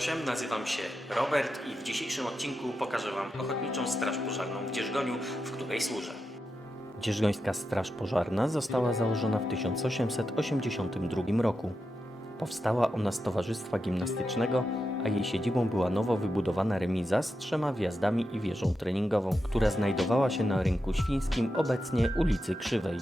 968. Nazywam się Robert i w dzisiejszym odcinku pokażę Wam Ochotniczą Straż Pożarną w Dzierżgoniu, w której służę. Dzierżgońska Straż Pożarna została założona w 1882 roku. Powstała ona z Towarzystwa Gimnastycznego, a jej siedzibą była nowo wybudowana remiza z trzema wjazdami i wieżą treningową, która znajdowała się na rynku świńskim, obecnie ulicy Krzywej.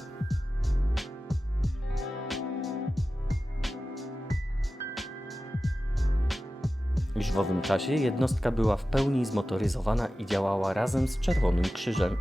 Już w owym czasie jednostka była w pełni zmotoryzowana i działała razem z Czerwonym Krzyżem.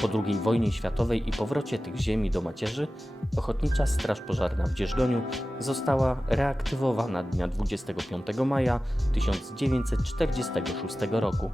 Po II wojnie światowej i powrocie tych ziemi do macierzy, Ochotnicza Straż Pożarna w Dzierżgoniu została reaktywowana dnia 25 maja 1946 roku.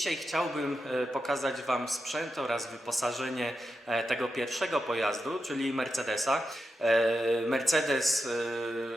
Dzisiaj chciałbym e, pokazać Wam sprzęt oraz wyposażenie e, tego pierwszego pojazdu, czyli Mercedesa. E, Mercedes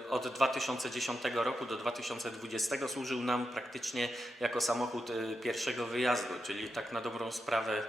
od 2010 roku do 2020 służył nam praktycznie jako samochód pierwszego wyjazdu, czyli tak na dobrą sprawę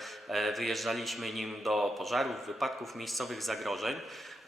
wyjeżdżaliśmy nim do pożarów, wypadków, miejscowych zagrożeń.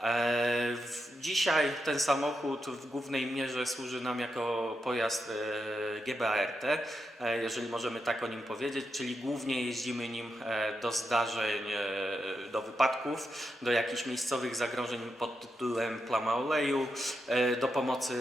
E, Dzisiaj ten samochód w głównej mierze służy nam jako pojazd e, GBART, e, jeżeli możemy tak o nim powiedzieć, czyli głównie jeździmy nim do zdarzeń, do wypadków, do jakichś miejscowych zagrożeń pod tytułem plama oleju, do pomocy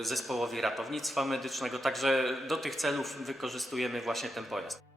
zespołowi ratownictwa medycznego, także do tych celów wykorzystujemy właśnie ten pojazd.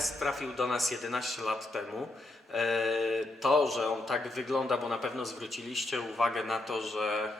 Pojazd trafił do nas 11 lat temu. E, To, że on tak wygląda, bo na pewno zwróciliście uwagę na to, że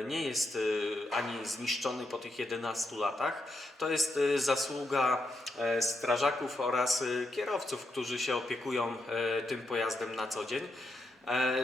e, nie jest e, ani zniszczony po tych 11 latach, to jest zasługa strażaków oraz kierowców, którzy się opiekują tym pojazdem na co dzień.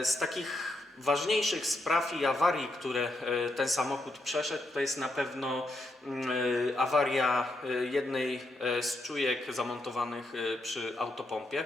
Z takich ważniejszych spraw i awarii, które e, ten samochód przeszedł, to jest na pewno mm, e, awaria e, jednej z czujek zamontowanych przy autopompie.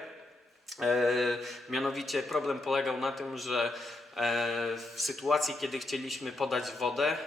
Mianowicie problem polegał na tym, że w sytuacji, kiedy chcieliśmy podać wodę,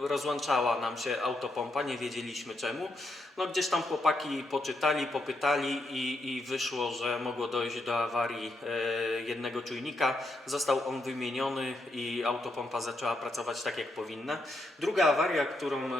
rozłączała nam się autopompa, nie wiedzieliśmy czemu. No gdzieś tam chłopaki poczytali, popytali i, i wyszło, że mogło dojść do awarii e, jednego czujnika. Został on wymieniony i autopompa zaczęła pracować tak jak powinna. Druga awaria, którą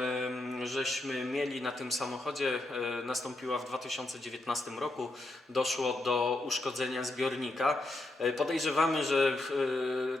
żeśmy mieli na tym samochodzie e, nastąpiła w 2019 roku. Doszło do uszkodzenia zbiornika. E, Podejrzewamy, że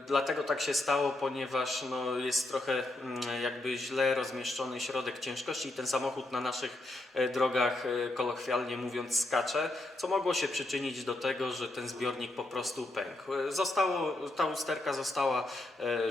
dlatego tak się stało, ponieważ no, jest trochę mm, jakby źle rozmieszczony środek ciężkości i ten samochód na naszych e, drogach, e, kolokwialnie mówiąc, skacze, co mogło się przyczynić do tego, że ten zbiornik po prostu pękł. E, Zostało, ta usterka została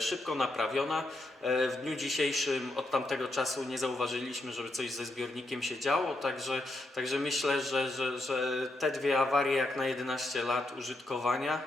szybko naprawiona. W dniu dzisiejszym od tamtego czasu nie zauważyliśmy, żeby coś ze zbiornikiem się działo, także, także myślę, że, że, że te dwie awarie jak na 11 lat użytkowania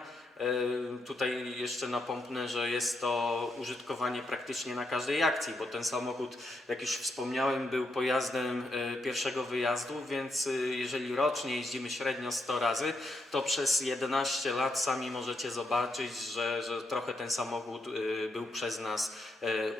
Tutaj jeszcze napomknę, że jest to użytkowanie praktycznie na każdej akcji, bo ten samochód, jak już wspomniałem, był pojazdem e, pierwszego wyjazdu, więc e, jeżeli rocznie jeździmy średnio 100 razy, to przez 11 lat sami możecie zobaczyć, że, że trochę ten samochód e, był przez nas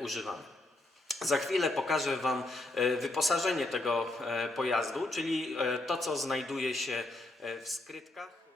używany. Za chwilę pokażę Wam wyposażenie tego pojazdu, czyli to, co znajduje się w skrytkach.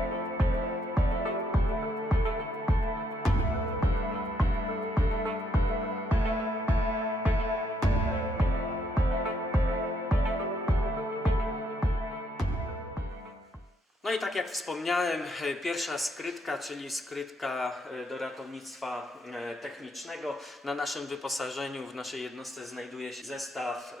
No i tak jak wspomniałem, e, pierwsza skrytka, czyli skrytka e, do ratownictwa e, technicznego. Na naszym wyposażeniu w naszej jednostce znajduje się zestaw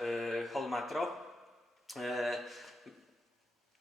Holmatro.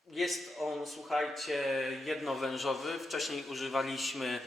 Jest on, słuchajcie, jednowężowy. Wcześniej używaliśmy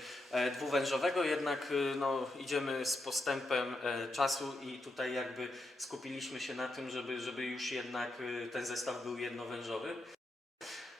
dwuwężowego, jednak no, idziemy z postępem czasu i tutaj jakby skupiliśmy się na tym, żeby, żeby już jednak ten zestaw był jednowężowy.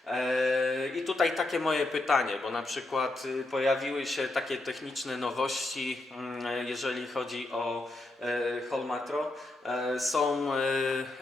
E, I tutaj takie moje pytanie, bo na przykład y, pojawiły się takie techniczne nowości, mm, jeżeli chodzi o e, Holmatro. E, Są e,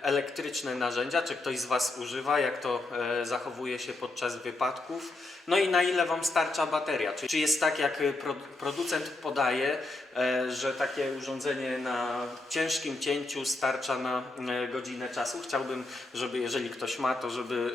elektryczne narzędzia, czy ktoś z Was używa, jak to zachowuje się podczas wypadków. No i na ile Wam starcza bateria? Czy, czy jest tak, jak y, pro, producent podaje, e, że takie urządzenie na ciężkim cięciu starcza na e, godzinę czasu? Chciałbym, żeby jeżeli ktoś ma, to żeby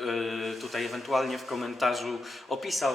e, tutaj ewentualnie w komentarzu opisał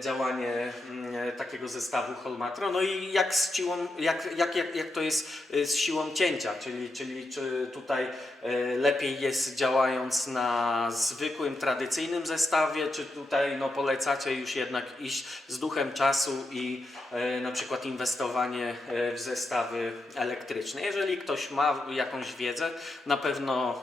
działanie mm, e, takiego zestawu Holmatro. No i jak z siłą, jak, jak, jak, jak to jest e, z siłą cięcia, czyli, czyli czy tutaj e, lepiej jest działając na zwykłym, tradycyjnym zestawie, czy tutaj no, polecacie już jednak iść z duchem czasu i e, na przykład inwestowanie e, w zestawy elektryczne. Jeżeli ktoś ma jakąś wiedzę, na pewno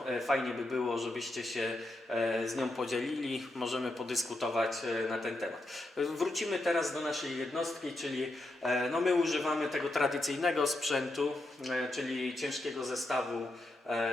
e, fajnie by było, żebyście się e, z nią podzielili, możemy podyskutować e, na ten temat. Wrócimy teraz do naszej jednostki, czyli e, no my używamy tego tradycyjnego sprzętu, e, czyli ciężkiego zestawu e,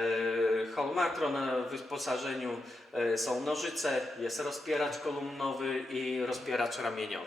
Holmatro. Na wyposażeniu są nożyce, jest rozpieracz kolumnowy i rozpieracz ramieniowy.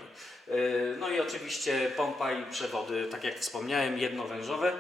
No i oczywiście pompa i przewody, tak jak wspomniałem, jednowężowe.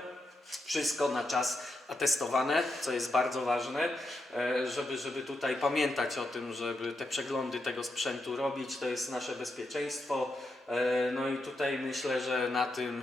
Wszystko na czas atestowane, co jest bardzo ważne, e, żeby, żeby tutaj pamiętać o tym, żeby te przeglądy tego sprzętu robić, to jest nasze bezpieczeństwo. E, No i tutaj myślę, że na tym e,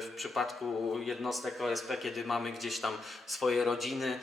w przypadku jednostek OSP, kiedy mamy gdzieś tam swoje rodziny,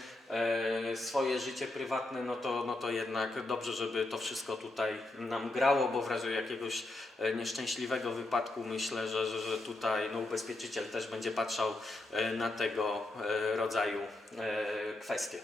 swoje życie prywatne, no to, no to jednak dobrze, żeby to wszystko tutaj nam grało, bo w razie jakiegoś nieszczęśliwego wypadku myślę, że, że, że tutaj no, ubezpieczyciel też będzie patrzał na tego rodzaju e, kwestie.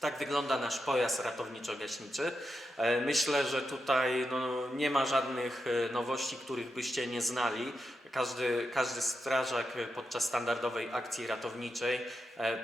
Tak wygląda nasz pojazd ratowniczo-gaśniczy. E, Myślę, że tutaj no, nie ma żadnych e, nowości, których byście nie znali. Każdy, każdy strażak podczas standardowej akcji ratowniczej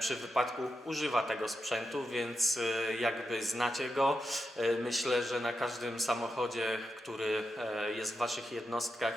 przy wypadku używa tego sprzętu, więc jakby znacie go. Myślę, że na każdym samochodzie, który jest w Waszych jednostkach,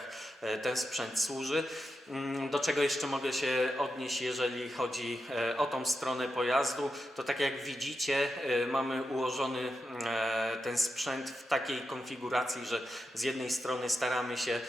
ten sprzęt służy. Mm, Do czego jeszcze mogę się odnieść, jeżeli chodzi e, o tą stronę pojazdu, to tak jak widzicie, e, mamy ułożony e, ten sprzęt w takiej konfiguracji, że z jednej strony staramy się,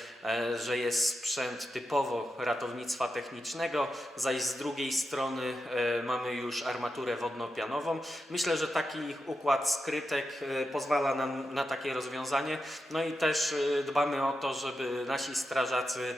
że jest sprzęt typowo ratownictwa technicznego, zaś z drugiej strony mamy już armaturę wodno-pianową. Myślę, że taki układ skrytek pozwala nam na takie rozwiązanie. No i też dbamy o to, żeby nasi strażacy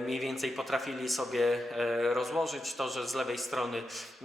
mniej więcej potrafili sobie e, rozłożyć to, że z lewej strony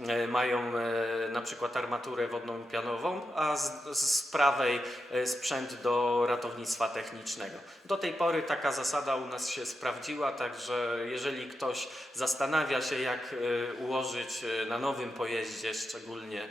e, mają e, na przykład armaturę wodną pianową, a z, z prawej sprzęt do ratownictwa technicznego. Do tej pory taka zasada u nas się sprawdziła, także jeżeli ktoś zastanawia się jak ułożyć na nowym pojeździe szczególnie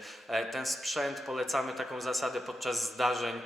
ten sprzęt, polecamy taką zasadę podczas zdarzeń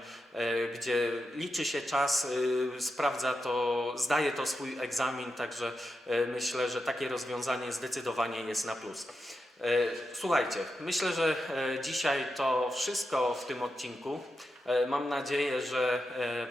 gdzie liczy się czas, y, sprawdza to, zdaje to swój egzamin, także e, myślę, że takie rozwiązanie zdecydowanie jest na plus. E, Słuchajcie, myślę, że e, dzisiaj to wszystko w tym odcinku. E, Mam nadzieję, że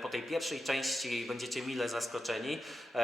po tej pierwszej części będziecie mile zaskoczeni.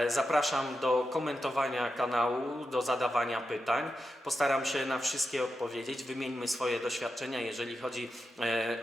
Zapraszam do komentowania kanału, do zadawania pytań. Postaram się na wszystkie odpowiedzieć. Wymieńmy swoje doświadczenia, jeżeli chodzi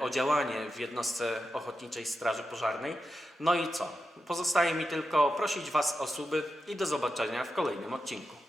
o działanie w jednostce Ochotniczej Straży Pożarnej. No i co? Pozostaje mi tylko prosić Was o suby i do zobaczenia w kolejnym odcinku.